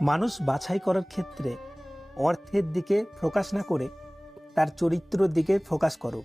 মানুষ বাছাই করার ক্ষেত্রে অর্থের দিকে ফোকাস না করে তার চরিত্রের দিকে ফোকাস করো।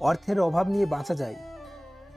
অর্থের অভাব নিয়ে বাঁচা যায়,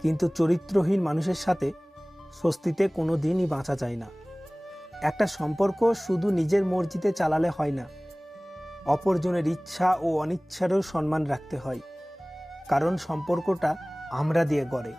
কিন্তু চরিত্রহীন মানুষের সাথে স্বস্তিতে কোনো দিনই বাঁচা যায় না। একটা সম্পর্ক শুধু নিজের মর্জিতে চালালে হয় না, অপরজনের ইচ্ছা ও অনিচ্ছারও সম্মান রাখতে হয়, কারণ সম্পর্কটা আমরা দিয়ে গড়ে,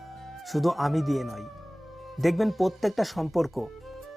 শুধু আমি দিয়ে নয়। দেখবেন প্রত্যেকটা সম্পর্ক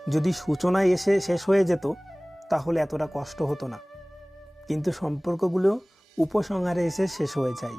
যদি সূচনায় এসে শেষ হয়ে যেত, তাহলে এতটা কষ্ট হতো না। কিন্তু সম্পর্কগুলো উপসংহারে এসে শেষ হয়ে যায়।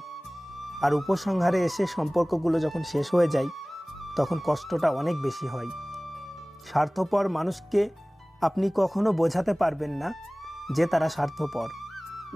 আর উপসংহারে এসে সম্পর্কগুলো যখন শেষ হয়ে যায়, তখন কষ্টটা অনেক বেশি হয়। স্বার্থপর মানুষকে আপনি কখনো বোঝাতে পারবেন না যে তারা স্বার্থপর।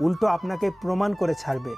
উল্টো আপনাকে প্রমাণ করে ছাড়বে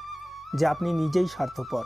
যে আপনি নিজেই স্বার্থপর।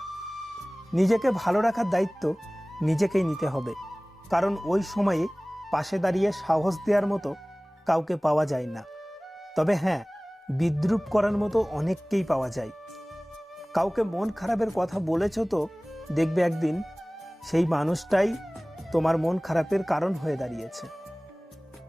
নিজেকে ভালো রাখার দায়িত্ব নিজেকেই নিতে হবে। কারণ ওই সময়ে পাশে দাঁড়িয়ে সাহস দেওয়ার মতো কাউকে পাওয়া যায় না। তবে হ্যাঁ বিদ্রুপ করার মতো অনেককেই পাওয়া যায়। কাউকে মন খারাপের কথা বলেছ তো, দেখবে একদিন সেই মানুষটাই তোমার মন খারাপের কারণ হয়ে দাঁড়িয়েছে।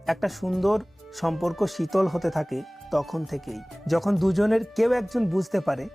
একটা সুন্দর সম্পর্ক শীতল হতে থাকে তখন থেকেই। যখন দুজনের কেউ একজন বুঝতে পারে,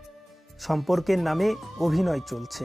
সম্পর্কের নামে অভিনয় চলছে।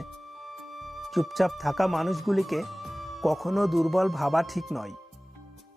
চুপচাপ থাকা মানুষগুলিকে কখনো দুর্বল ভাবা ঠিক নয়।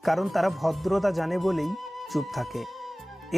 কারণ তারা ভদ্রতা জানে বলেই চুপ থাকে।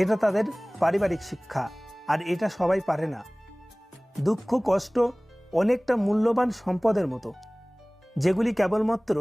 এটা তাদের পারিবারিক শিক্ষা, আর এটা সবাই পারে না। দুঃখ, কষ্ট অনেকটা মূল্যবান সম্পদের মতো, যেগুলি কেবলমাত্র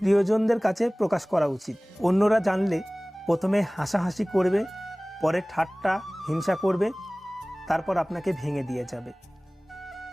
প্রিয়জনদের কাছে প্রকাশ করা উচিত। অন্যরা জানলে প্রথমে হাসাহাসি করবে, পরে ঠাট্টা, হিংসা করবে, তারপর আপনাকে ভেঙে দিয়ে যাবে।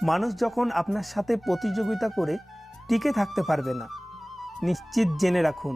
মানুষ যখন আপনার সাথে প্রতিযোগিতা করে টিকে থাকতে পারবে না, নিশ্চিত জেনে রাখুন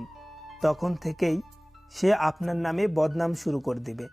তখন থেকেই সে আপনার নামে বদনাম শুরু করে দেবে।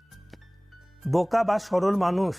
বোকা বা সরল মানুষ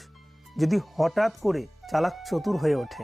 যদি হঠাৎ করে চালাক চতুর হয়ে ওঠে,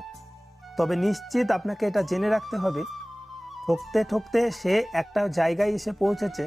তবে নিশ্চিত আপনাকে এটা জেনে রাখতে হবে, ঠকতে ঠকতে সে একটা জায়গায় এসে পৌঁছেছে,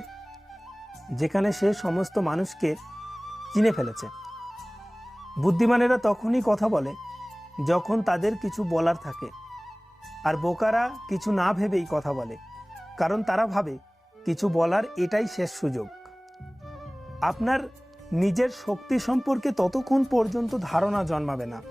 যেখানে সে সমস্ত মানুষকে চিনে ফেলেছে। বুদ্ধিমানেরা তখনই কথা বলে, যখন তাদের কিছু বলার থাকে। আর বোকারা কিছু না ভেবেই কথা বলে, কারণ তারা ভাবে কিছু বলার এটাই শেষ সুযোগ। আপনার নিজের শক্তি সম্পর্কে ততক্ষণ পর্যন্ত ধারণা জন্মাবে না।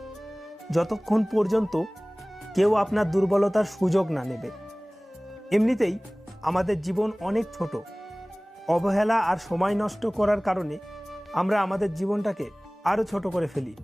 যতক্ষণ পর্যন্ত কেউ আপনার দুর্বলতার সুযোগ না নেবে। এমনিতেই আমাদের জীবন অনেক ছোট। অবহেলা আর সময় নষ্ট করার কারণে আমরা আমাদের জীবনটাকে আরও ছোট করে ফেলি।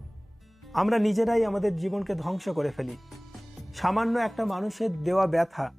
আমরা নিজেরাই আমাদের জীবনকে ধ্বংস করে ফেলি। সামান্য একটা মানুষের দেওয়া ব্যথা,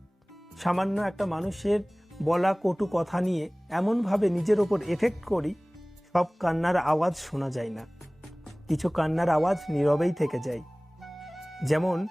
সামান্য একটা মানুষের বলা কটু কথা নিয়ে এমনভাবে নিজের ওপর এফেক্ট করি, সব কান্নার আওয়াজ শোনা যায় না। কিছু কান্নার আওয়াজ নীরবেই থেকে যায়। যেমন,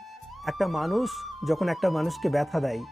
একটা মানুষ যখন একটা মানুষকে ব্যথা দেয়,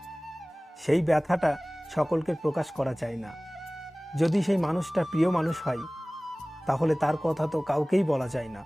সেই ব্যথাটা সকলকে প্রকাশ করা যায় না। যদি সেই মানুষটা প্রিয় মানুষ হয়, তাহলে তার কথা তো কাউকেই বলা যায় না।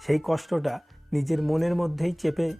সেই কষ্টটা নিজের মনের মধ্যেই চেপে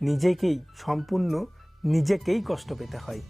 নিজেকেই, সম্পূর্ণ নিজেকেই কষ্ট পেতে হয়।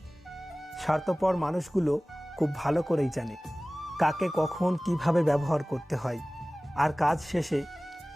স্বার্থপর মানুষগুলো খুব ভালো করেই জানে কাকে কখন কীভাবে ব্যবহার করতে হয়। আর কাজ শেষে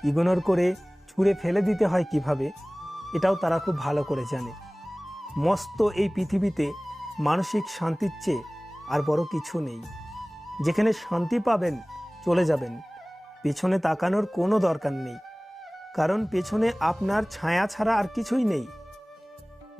ইগনোর করে ছুঁড়ে ফেলে দিতে হয় কীভাবে, এটাও তারা খুব ভালো করে জানে। মস্ত এই পৃথিবীতে মানসিক শান্তির চেয়ে আর বড় কিছু নেই। যেখানে শান্তি পাবেন, চলে যাবেন, পেছনে তাকানোর কোনো দরকার নেই। কারণ পেছনে আপনার ছায়া ছাড়া আর কিছুই নেই।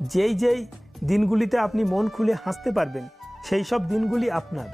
যেই যেই দিনগুলিতে আপনি মন খুলে হাসতে পারবেন। সেই সব দিনগুলি আপনার।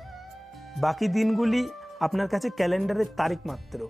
বাকি দিনগুলি আপনার কাছে ক্যালেন্ডারের তারিখ মাত্র।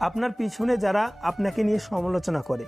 আপনার পিছনে যারা আপনাকে নিয়ে সমালোচনা করে,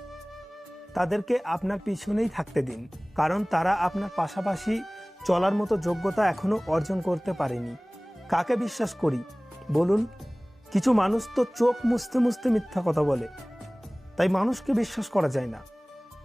তাদেরকে আপনার পিছনেই থাকতে দিন। কারণ তারা আপনার পাশাপাশি চলার মতো যোগ্যতা এখনও অর্জন করতে পারেনি। কাকে বিশ্বাস করি? বলুন, কিছু মানুষ তো চোখ মুছতে মুছতে মিথ্যা কথা বলে। তাই মানুষকে বিশ্বাস করা যায় না।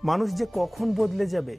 মানুষ যে কখন বদলে যাবে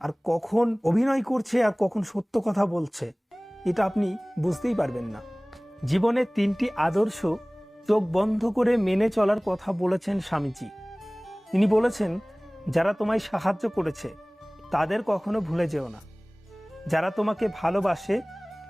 আর কখন অভিনয় করছে আর কখন সত্য কথা বলছে, এটা আপনি বুঝতেই পারবেন না। জীবনে তিনটি আদর্শ চোখ বন্ধ করে মেনে চলার কথা বলেছেন স্বামীজি। তিনি বলেছেন, যারা তোমায় সাহায্য করেছে, তাদের কখনো ভুলে যেও না। যারা তোমাকে ভালোবাসে,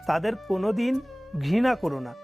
তাদের কোনোদিন ঘৃণা করো না।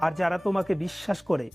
আর যারা তোমাকে বিশ্বাস করে,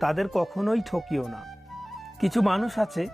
তাদের কখনোই ঠকিও না। কিছু মানুষ আছে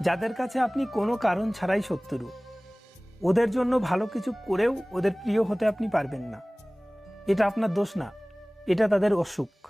যাদের কাছে আপনি কোনো কারণ ছাড়াই শত্রু। ওদের জন্য ভালো কিছু করেও ওদের প্রিয় হতে আপনি পারবেন না। এটা আপনার দোষ না। এটা তাদের অসুখ।